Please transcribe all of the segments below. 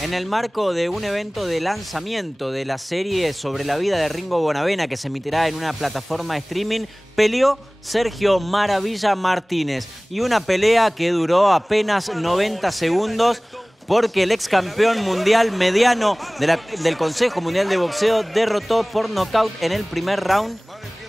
En el marco de un evento de lanzamiento de la serie sobre la vida de Ringo Bonavena que se emitirá en una plataforma de streaming, peleó Sergio Maravilla Martínez. Y una pelea que duró apenas 90 segundos porque el ex campeón mundial mediano del Consejo Mundial de Boxeo derrotó por nocaut en el primer round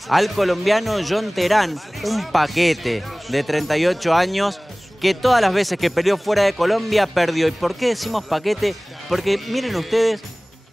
al colombiano John Terán, un paquete de 38 años que todas las veces que peleó fuera de Colombia perdió. ¿Y por qué decimos paquete? Porque miren ustedes,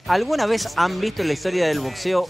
¿alguna vez han visto en la historia del boxeo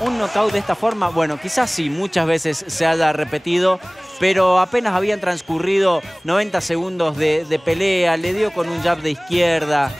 un knockout de esta forma? Bueno, quizás sí, muchas veces se haya repetido, pero apenas habían transcurrido 90 segundos de, de pelea, le dio con un jab de izquierda,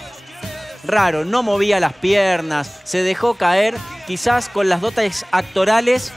raro, no movía las piernas, se dejó caer, quizás con las dotes actorales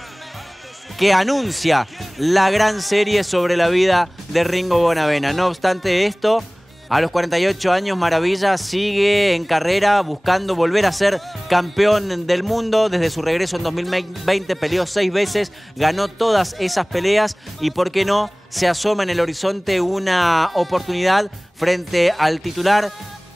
que anuncia la gran serie sobre la vida de Ringo Bonavena. No obstante esto, a los 48 años Maravilla sigue en carrera buscando volver a ser campeón del mundo. Desde su regreso en 2020 peleó seis veces, ganó todas esas peleas y por qué no se asoma en el horizonte una oportunidad frente al titular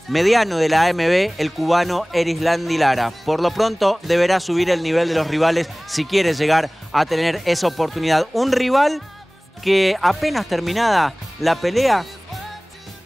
mediano de la AMB, el cubano Erislandi Lara. Por lo pronto deberá subir el nivel de los rivales si quiere llegar a tener esa oportunidad. Un rival que apenas terminada la pelea,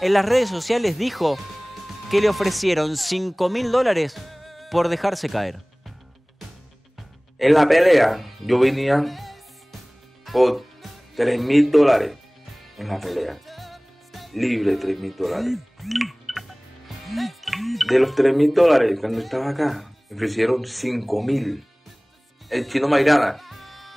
en las redes sociales dijo que le ofrecieron 5 mil dólares por dejarse caer. En la pelea yo venía por 3 mil dólares en la pelea. Libre 3 mil dólares. De los 3 mil dólares cuando estaba acá, me ofrecieron 5 mil. El chino Mairana,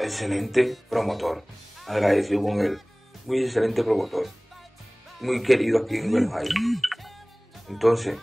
excelente promotor. Agradecido con él. Muy excelente promotor. Muy querido aquí en Buenos Aires. Entonces,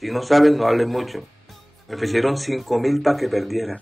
si no saben, no hablen mucho. Me ofrecieron 5 mil para que perdiera.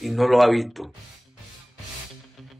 Y no lo ha visto.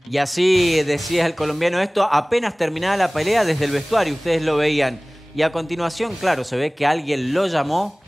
Y así decía el colombiano esto, apenas terminada la pelea desde el vestuario, ustedes lo veían y a continuación, claro, se ve que alguien lo llamó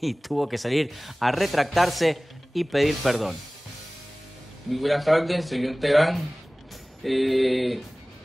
y tuvo que salir a retractarse y pedir perdón. Muy buenas tardes, un Terán. Eh,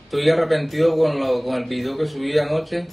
estoy arrepentido con, con, el video que subí anoche.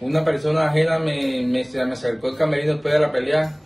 Una persona ajena me, me, me acercó el camerino después de la pelea.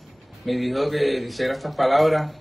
Me dijo que dijera estas palabras.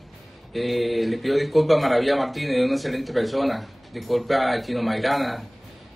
Eh, le pido disculpas a Maravilla Martínez, una excelente persona. Disculpa a Chino Mairana.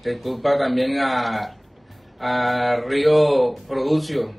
Disculpa también a, a Río Producio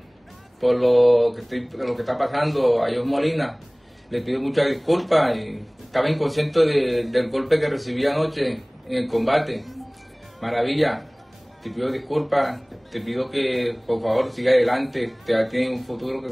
por lo que, estoy, lo que está pasando, a Dios Molina. Le pido muchas disculpas y estaba inconsciente del golpe que recibí anoche en el combate. Maravilla, te pido disculpas, te pido que por favor siga adelante, te tiene un futuro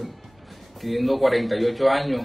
teniendo 48 años.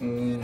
Mm,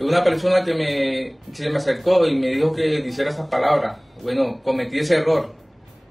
una persona que me, se me acercó y me dijo que dijera esas palabras. Bueno, cometí ese error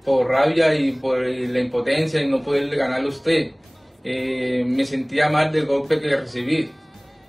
por rabia y por la impotencia y no poder ganarle a usted. Eh, me sentía mal del golpe que recibí.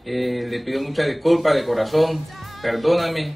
Eh, le pido muchas disculpas de corazón, perdóname.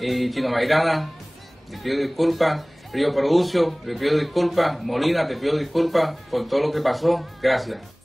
Eh, Chino Mairana, le pido disculpas. Río Producio, le pido disculpas. Molina, te pido disculpas por todo lo que pasó. Gracias.